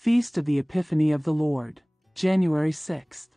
Feast of the Epiphany of the Lord, January 6th.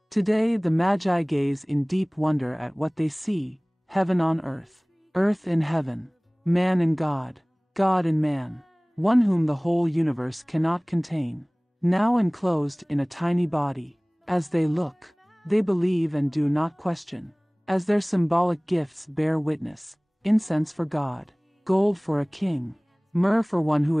Today the Magi gaze in deep wonder at what they see heaven on earth, earth in heaven, man in God, God in man, one whom the whole universe cannot contain, now enclosed in a tiny body. As they look, they believe and do not question, as their symbolic gifts bear witness incense for God, gold for a king, myrrh for one who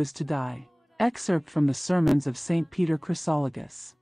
is to die. Excerpt from the Sermons of St. Peter Chrysologus.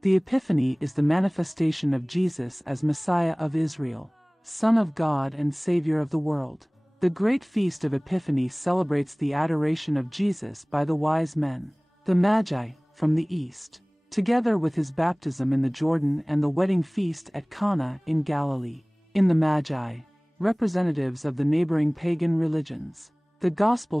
The Epiphany is the manifestation of Jesus as Messiah of Israel, Son of God and Savior of the world. The great feast of Epiphany celebrates the adoration of Jesus by the wise men, the Magi, from the east, together with his baptism in the Jordan and the wedding feast at Cana in Galilee. In the Magi, representatives of the neighboring pagan religions, the gospel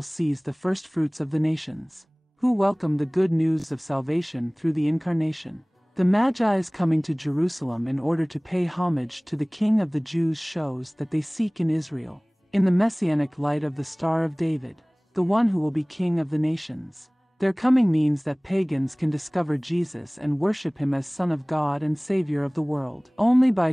sees the first fruits of the nations who welcome the good news of salvation through the Incarnation. The Magi's coming to Jerusalem in order to pay homage to the King of the Jews shows that they seek in Israel, in the messianic light of the Star of David, the one who will be King of the nations. Their coming means that pagans can discover Jesus and worship him as Son of God and Savior of the world, only by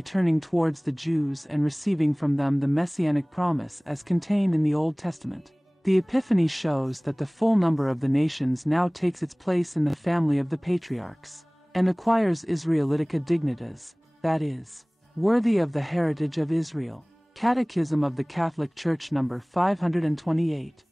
turning towards the Jews and receiving from them the messianic promise as contained in the Old Testament. The Epiphany shows that the full number of the nations now takes its place in the family of the patriarchs, and acquires Israelitica dignitas, that is, worthy of the heritage of Israel. Catechism of the Catholic Church number 528.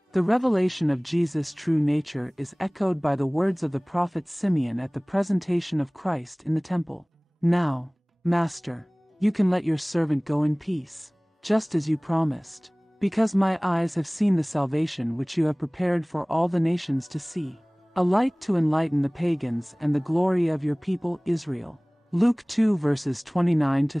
The revelation of Jesus' true nature is echoed by the words of the prophet Simeon at the presentation of Christ in the temple. Now, Master, you can let your servant go in peace, just as you promised because my eyes have seen the salvation which you have prepared for all the nations to see, a light to enlighten the pagans and the glory of your people Israel. Luke 2 verses 29 to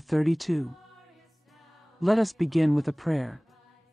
32. Let us begin with a prayer.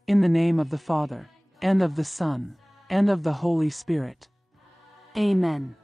In the name of the Father, and of the Son, and of the Holy Spirit. Amen.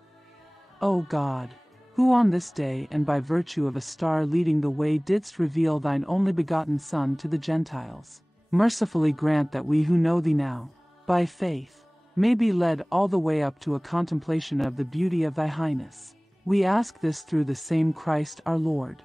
O God, who on this day and by virtue of a star leading the way didst reveal thine only begotten Son to the Gentiles, mercifully grant that we who know thee now, by faith, may be led all the way up to a contemplation of the beauty of thy highness. We ask this through the same Christ our Lord.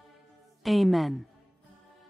Amen.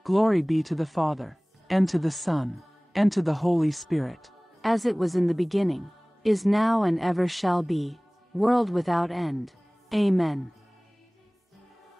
Glory be to the Father, and to the Son, and to the Holy Spirit. As it was in the beginning, is now and ever shall be, world without end. Amen.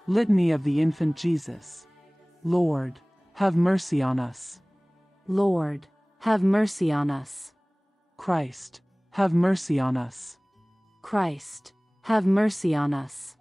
Litany of the Infant Jesus. Lord, have mercy on us. Lord, have mercy on us. Christ, have mercy on us. Christ, have mercy on us.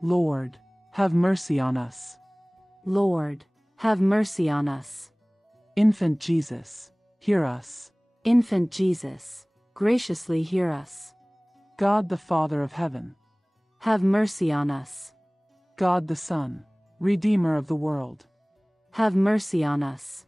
Lord, have mercy on us. Lord, have mercy on us. Infant Jesus, hear us. Infant Jesus, graciously hear us. God the Father of heaven, have mercy on us. God the Son, Redeemer of the world, have mercy on us.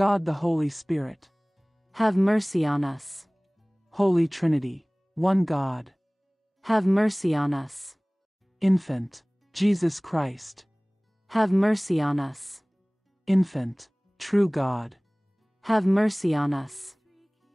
God the Holy Spirit. Have mercy on us. Holy Trinity, one God. Have mercy on us. Infant, Jesus Christ. Have mercy on us. Infant, true God. Have mercy on us.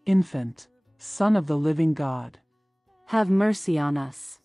Infant, Son of the living God. Have mercy on us.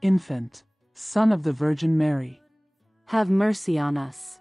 Infant, Son of the Virgin Mary. Have mercy on us.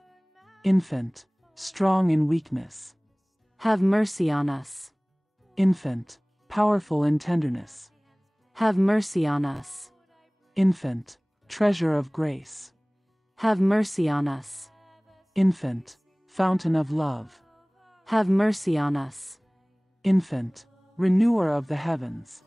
Infant, strong in weakness. Have mercy on us. Infant, powerful in tenderness. Have mercy on us. Infant, treasure of grace. Have mercy on us. Infant, fountain of love. Have mercy on us. Infant, renewer of the heavens.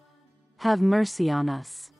Have mercy on us.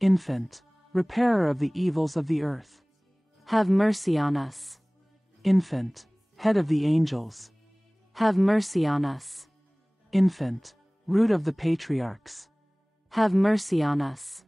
Infant, repairer of the evils of the earth. Have mercy on us. Infant, head of the angels. Have mercy on us. Infant, root of the patriarchs. Have mercy on us.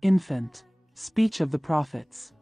Infant, speech of the prophets.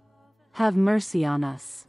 Have mercy on us.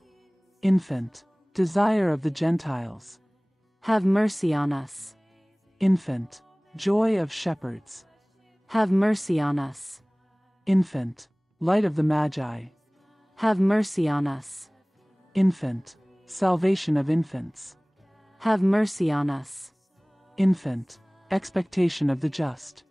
Infant, desire of the Gentiles. Have mercy on us. Infant, joy of shepherds. Have mercy on us. Infant, light of the Magi. Have mercy on us. Infant, salvation of infants. Have mercy on us. Infant, expectation of the just.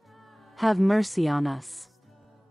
Have mercy on us.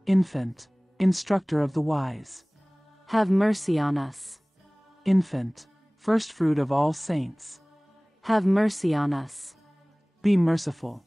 Infant, instructor of the wise. Have mercy on us. Infant, first fruit of all saints. Have mercy on us. Be merciful.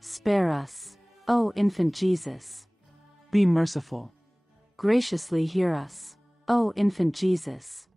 Spare us, O infant Jesus. Be merciful. Graciously hear us, O infant Jesus.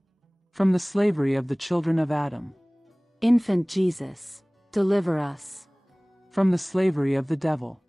From the slavery of the children of Adam. Infant Jesus, deliver us. From the slavery of the devil.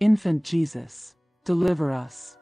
Infant Jesus, deliver us.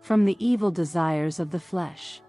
From the evil desires of the flesh.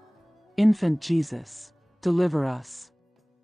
Infant Jesus, deliver us.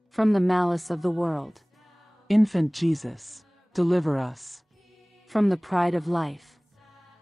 From the malice of the world. Infant Jesus, deliver us. From the pride of life.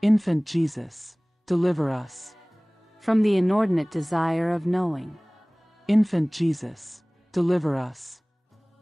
Infant Jesus, deliver us. From the inordinate desire of knowing. Infant Jesus, deliver us.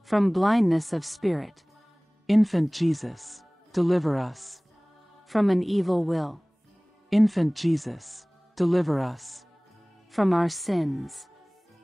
From blindness of spirit. Infant Jesus, deliver us. From an evil will. Infant Jesus, deliver us. From our sins.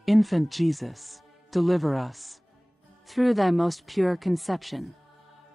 Infant Jesus, deliver us. Through thy most pure conception.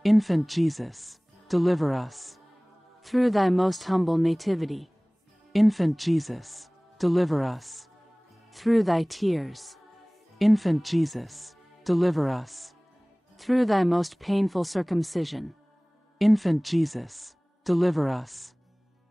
Infant Jesus, deliver us. Through thy most humble nativity. Infant Jesus, deliver us. Through thy tears. Infant Jesus, deliver us. Through thy most painful circumcision. Infant Jesus, deliver us.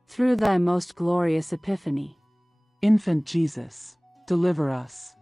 Through thy most glorious epiphany. Infant Jesus, deliver us.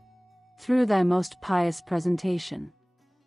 Through thy most pious presentation.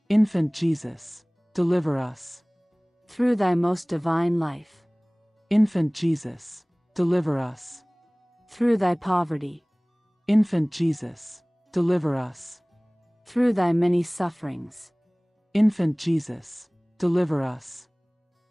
Infant Jesus, deliver us. Through thy most divine life. Infant Jesus, deliver us. Through thy poverty. Infant Jesus, deliver us. Through thy many sufferings. Infant Jesus, deliver us.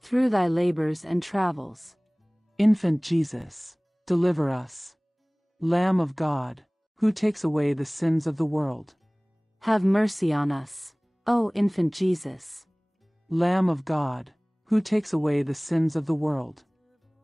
Through thy labors and travels. Infant Jesus, deliver us. Lamb of God, who takes away the sins of the world. Have mercy on us, O infant Jesus. Lamb of God, who takes away the sins of the world.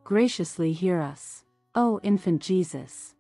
Graciously hear us, O infant Jesus.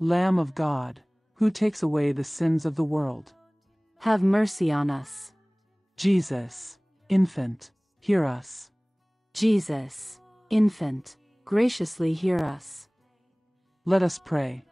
Lamb of God, who takes away the sins of the world. Have mercy on us. Jesus, infant, hear us. Jesus, infant, graciously hear us. Let us pray.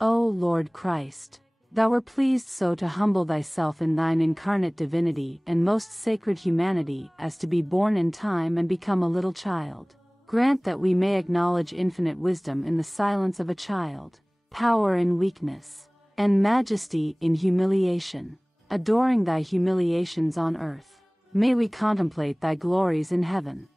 O Lord Christ, thou were pleased so to humble thyself in thine incarnate divinity and most sacred humanity as to be born in time and become a little child. Grant that we may acknowledge infinite wisdom in the silence of a child, power in weakness, and majesty in humiliation. Adoring thy humiliations on earth, may we contemplate thy glories in heaven,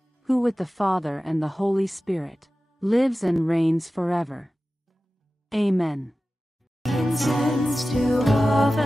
who with the Father and the Holy Spirit lives and reigns forever. Amen. Incense to offer,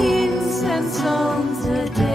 incense songs a day.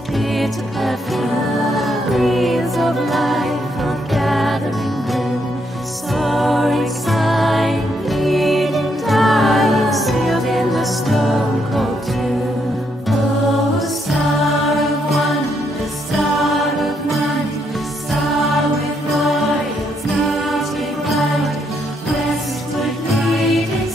It's there to cut.